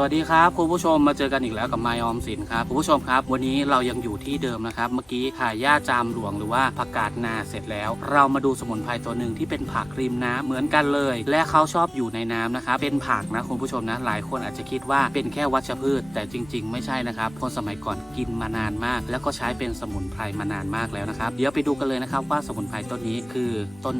สวัสดีครับคุณผู้ชมมาเจอกันอีกแล้วกับไมออมสินครับคุณผู้ชมครับ วันนี้เรายังอยู่ที่เดิมนะครับ เมื่อกี้ถ่ายหญ้าจามหลวงหรือว่าผักกาดนาเสร็จแล้ว เรามาดูสมุนไพรตัวหนึ่งที่เป็นผักริมน้ำเหมือนกันเลย และเขาชอบอยู่ในน้ำนะครับเป็นผักนะคุณผู้ชมนะหลายคนอาจจะคิดว่าเป็นแค่วัชพืช แต่จริง ๆ ไม่ใช่นะครับคนสมัยก่อนกินมานานมาก แล้วก็ใช้เป็นสมุนไพรมานานมากแล้วนะครับเดี๋ยวไปดูกันเลยนะครับว่าสมุนไพรต้นนี้คือต้น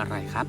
อะไรครับ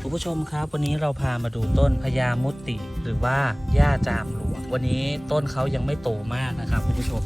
คุณผู้ชมครับ วันนี้เราพามาดูต้นพญามุติ หรือว่าหญ้าจามหลวง วันนี้ต้นเขายังไม่โตมากนะครับคุณผู้ชม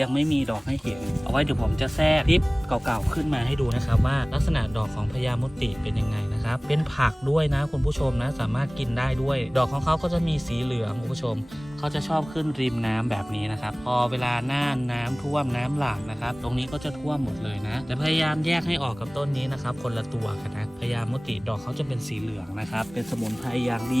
ยังไม่มีดอกให้เห็น เอาไว้เดี๋ยวผมจะแทรกคลิปเก่าๆขึ้นมาให้ดูนะครับ ว่าลักษณะดอกของพญามุติเป็นยังไงนะครับ เป็นผักด้วยนะคุณผู้ชมนะสามารถกินได้ด้วย ดอกของเขาก็จะมีสีเหลืองคุณผู้ชมเขาจะชอบขึ้นริมน้ำแบบนี้นะครับ พอเวลาหน้าน้ำท่วมน้ำหลากนะครับ ตรงนี้ก็จะท่วมหมดเลยนะแต่พยายามแยกให้ออกกับต้นนี้นะครับคนละตัวกันนะพยามมุติดอกเขาจะเป็นสีเหลืองนะครับ เป็นสมุนไพรอย่างดี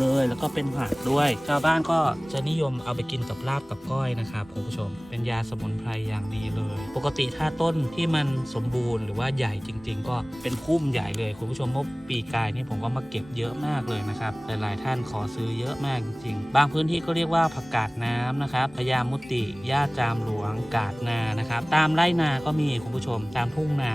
เลย แล้วก็เป็นผักด้วย ชาวบ้านก็จะนิยมเอาไปกินกับลาบกับก้อยนะครับคุณผู้ชม เป็นยาสมุนไพรอย่างดีเลย ปกติถ้าต้นที่มันสมบูรณ์หรือว่าใหญ่จริง ๆ ก็เป็นพุ่มใหญ่เลยคุณผู้ชมเมื่อปีกายนี่ผมก็มาเก็บเยอะมากเลยนะครับ หลายๆ ท่านขอซื้อเยอะมากจริง ๆ บางพื้นที่ก็เรียกว่าผักกาดน้ำนะครับพญามุติหญ้าจามหลวงกาดนานะครับ ตามไร่นาก็มีคุณผู้ชม ตามทุ่งนา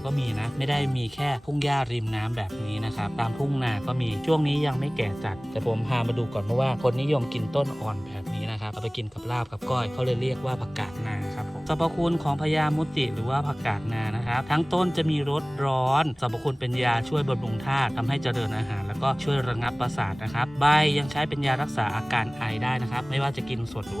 ก็มีนะ ไม่ได้มีแค่ทุ่งหญ้าริมน้ำแบบนี้นะครับ ตามทุ่งนาก็มีช่วงนี้ยังไม่แก่จัดแต่ผมพามาดูก่อนเพราะว่าคนนิยมกินต้นอ่อนแบบนี้นะครับเอาไปกินกับลาบกับก้อยเขาเลยเรียกว่าผักกาดนาครับผม รรพคุณของพญามุติหรือว่าผักกาดนานะครับ ทั้งต้นจะมีรสร้อน สรรพคุณเป็นยาช่วยบำรุงธาตุทำให้เจริญอาหาร แล้วก็ช่วยระงับประสาทนะครับ ใบยังใช้เป็นยารักษาอาการไอได้นะครับ ไม่ว่าจะกินสดหรือ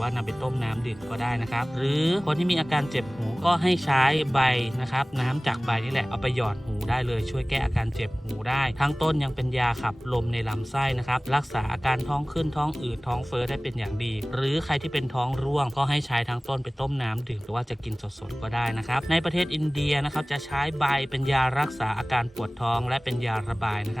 ว่านำไปต้มน้ำดื่มก็ได้นะครับ หรือคนที่มีอาการเจ็บหูก็ให้ใช้ใบนะครับ น้ำจากใบนี่แหละเอาไปหยอดหูได้เลยช่วยแก้อาการเจ็บหูได้ ทั้งต้นยังเป็นยาขับลมในลำไส้นะครับ รักษาอาการท้องขึ้นท้องอืดท้องเฟ้อได้เป็นอย่างดี หรือใครที่เป็นท้องร่วงก็ให้ใช้ทั้งต้นไปต้มน้ำดื่มหรือว่าจะกินสดๆก็ได้นะครับ ในประเทศอินเดียนะครับจะใช้ใบเป็นยารักษาอาการปวดท้อง และเป็นยาระบายนะค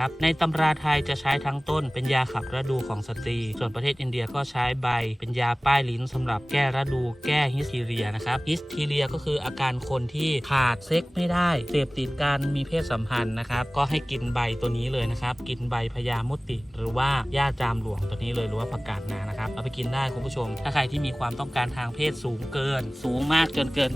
รับ ในตำราไทยจะใช้ทั้งต้น เป็นยาขับระดูของสตรี ส่วนประเทศอินเดียก็ใช้ใบ เป็นยาป้ายลิ้นสำหรับแก้ระดูแก้ฮิสทีเรียนะครับฮิสทีเรียก็คืออาการคนที่ขาดเซ็กไม่ได้ เสพติดการมีเพศสัมพันธ์นะครับ ก็ให้กินใบตัวนี้เลยนะครับ กินใบพญามุติหรือว่าหญ้าจามหลวงตัวนี้เลยหรือว่าผักกาดนานะครับเอาไปกินได้คุณผู้ชม ถ้าใครที่มีความต้องการทางเพศสูงเกิน สูงมาากจนเกิน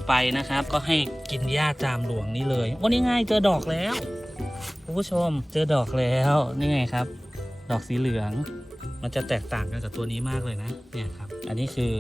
ไปนะครับ ก็ให้กินหญ้าจามหลวงนี่เลยวันนี้ง่ายเจอดอกแล้วคุณผู้ชมเจอดอกแล้วนี่ไงครับ ดอกสีเหลือง มันจะแตกต่างกันกับตัวนี้มากเลยนะเนี่ยครับ อันนี้คือ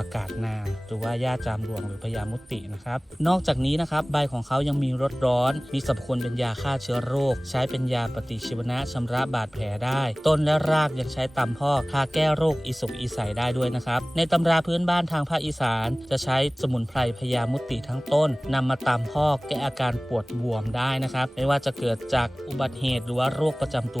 ผักกาดนาหรือว่าหญ้าจามหลวงหรือพญามุตินะครับ นอกจากนี้นะครับใบของเขายังมีรสร้อน มีสรรพคุณเป็นยาฆ่าเชื้อโรค ใช้เป็นยาปฏิชีวนะชำระบาดแผลได้ ต้นและรากยังใช้ตำพอกทาแก้โรคอิสุกอิใสได้ด้วยนะครับ ในตำราพื้นบ้านทางภาคอีสานจะใช้สมุนไพรพญามุติทั้งต้นนำมาตำพอกแก้อาการปวดบวมได้นะครับ ไม่ว่าจะเกิดจากอุบัติเหตุหรือว่าโรคประจำตั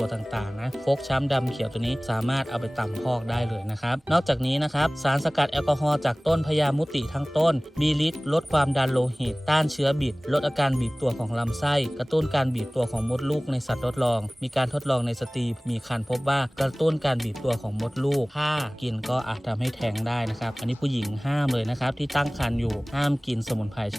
วต่างๆนะฟกช้ำดำเขียวตัวนี้สามารถเอาไปตำพอกได้เลยนะครับ นอกจากนี้นะครับสารสกัดแอลกอฮอล์จากต้นพญามุติทั้งต้น มีฤทธิ์ลดความดันโลหิต ต้านเชื้อบิด ลดอาการบีบตัวของลำไส้ กระตุ้นการบีบตัวของมดลูกในสัตว์ทดลอง มีการทดลองในสตรีมีครรพบว่ากระตุ้นการบีบตัวของมดลูก ถ้ากินก็อาจทำให้แท้งได้นะครับ อันนี้ผู้หญิงห้ามเลยนะครับ ที่ตั้งครรภ์อยู่ห้ามกินสมุนไพรช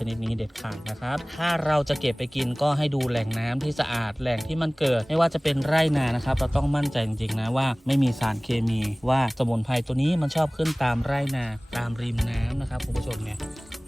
นิดนี้เด็ดขาดนะครับ ถ้าเราจะเก็บไปกินก็ให้ดูแหล่งน้ำที่สะอาดแหล่งที่มันเกิด ไม่ว่าจะเป็นไร่นานะครับ เราต้องมั่นใจจริงๆนะว่า ไม่มีสารเคมีว่าสมุนไพรตัวนี้มันชอบขึ้นตามไร่นาตามริมน้ำนะครับคุณผู้ชมเนี่ย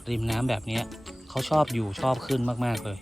ริมน้ำแบบนี้เขาชอบอยู่ชอบขึ้นมากๆเลย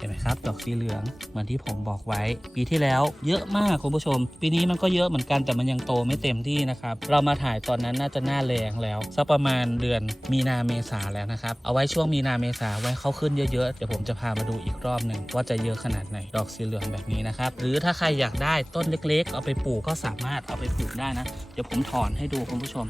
เห็นไหมครับดอกสีเหลืองเหมือนที่ผมบอกไว้ ปีที่แล้วเยอะมากคุณผู้ชม ปีนี้มันก็เยอะเหมือนกันแต่มันยังโตไม่เต็มที่นะครับ เรามาถ่ายตอนนั้นน่าจะหน้าแรงแล้วสักประมาณเดือนมีนาเมษาแล้วนะครับ เอาไว้ช่วงมีนาเมษาไว้เขาขึ้นเยอะๆเดี๋ยวผมจะพามาดูอีกรอบหนึ่งว่าจะเยอะขนาดไหนดอกสีเหลืองแบบนี้นะครับหรือถ้าใครอยากได้ต้นเล็ก ๆ เอาไปปลูกก็สามารถเอาไปปลูกได้นะ เดี๋ยวผมถอนให้ดูคุณผู้ชม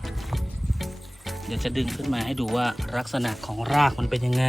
ดี๋ยวจะดึงขึ้นมาให้ดูว่าลักษณะของรากมันเป็นยังไง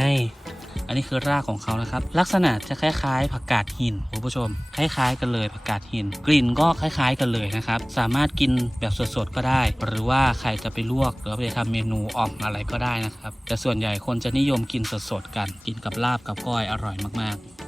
อันนี้คือรากของเขานะครับ ลักษณะจะคล้ายๆผักกาดหินคุณผู้ชม คล้ายๆ กันเลยผักกาดหิน กลิ่นก็คล้ายๆ กันเลยนะครับ สามารถกินแบบสดๆก็ได้ หรือว่าใครจะไปลวกหรือไปทำเมนูอ่อมอะไรก็ได้นะครับ แต่ส่วนใหญ่คนจะนิยมกินสดๆกัน กินกับลาบกับก้อยอร่อยมากๆ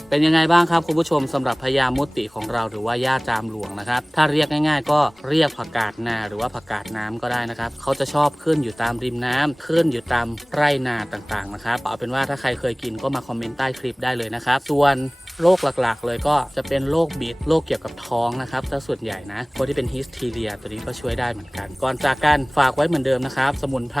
เป็นยังไงบ้างครับคุณผู้ชมสำหรับพญามุติของเราหรือว่าย่าจามหลวงนะครับ ถ้าเรียกง่าย ๆ ก็เรียกผักกาดนาหรือว่าผักกาดน้ำก็ได้นะครับเขาจะชอบขึ้นอยู่ตามริมน้ำขึ้นอยู่ตามไร่นาต่างๆนะครับเอาเป็นว่าถ้าใครเคยกินก็มาคอมเมนต์ใต้คลิปได้เลยนะครับส่วน โรคหลักๆ เลยก็จะเป็นโรคบิดโรคเกี่ยวกับท้องนะครับถ้าส่วนใหญ่นะคนที่เป็นฮิสทีเรียตัวนี้ก็ช่วยได้เหมือนกัน ก่อนจากกันฝากไว้เหมือนเดิมนะครับ สมุนไพร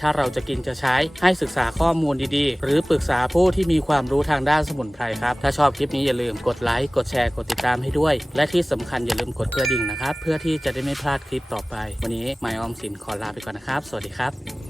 ถ้าเราจะกินจะใช้ให้ศึกษาข้อมูลดีๆ หรือปรึกษาผู้ที่มีความรู้ทางด้านสมุนไพรครับถ้าชอบคลิปนี้อย่าลืมกดไลค์กดแชร์กดติดตามให้ด้วย และที่สำคัญอย่าลืมกดกระดิ่งนะครับ เพื่อที่จะได้ไม่พลาดคลิปต่อไป วันนี้หมออมสินขอลาไปก่อนนะครับ สวัสดีครับ